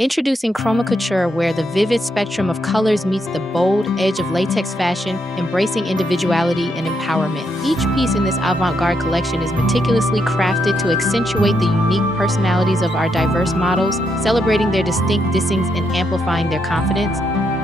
Introducing Chroma Couture, where the vivid spectrum of colors meets the bold edge of latex fashion, embracing individuality and empowerment. Each piece in this avant garde collection is meticulously crafted to accentuate the unique personalities of our diverse models, celebrating their distinct dissings and amplifying their confidence.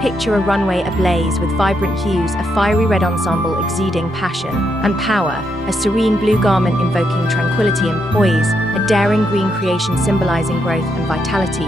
Picture a runway ablaze with vibrant hues, a fiery red ensemble exuding passion and power, a serene blue garment invoking tranquility and poise, a daring green creation symbolizing growth and vitality,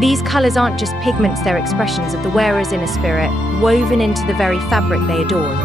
these colours aren't just pigments, they're expressions of the wearer's inner spirit, woven into the very fabric they adorn.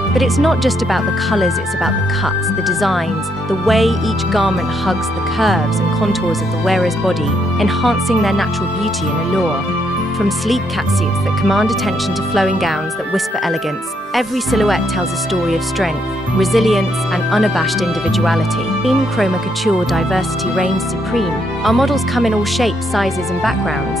But it's not just about the colours, it's about the cuts, the designs, the way each garment hugs the curves and contours of the wearer's body, enhancing their natural beauty and allure. From sleek catsuits that command attention to flowing gowns that whisper elegance, every silhouette tells a story of strength, resilience, and unabashed individuality. In Chroma Couture, diversity reigns supreme. Our models come in all shapes, sizes, and backgrounds,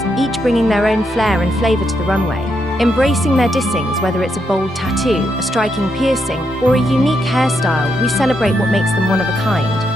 each bringing their own flair and flavour to the runway. Embracing their dissings, whether it's a bold tattoo, a striking piercing, or a unique hairstyle, we celebrate what makes them one of a kind.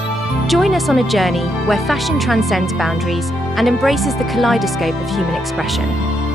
Join us on a journey where fashion transcends boundaries and embraces the kaleidoscope of human expression.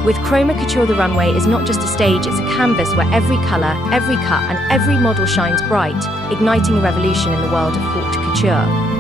With Chroma Couture The Runway is not just a stage, it's a canvas where every colour, every cut, and every model shines bright, igniting a revolution in the world of haute couture.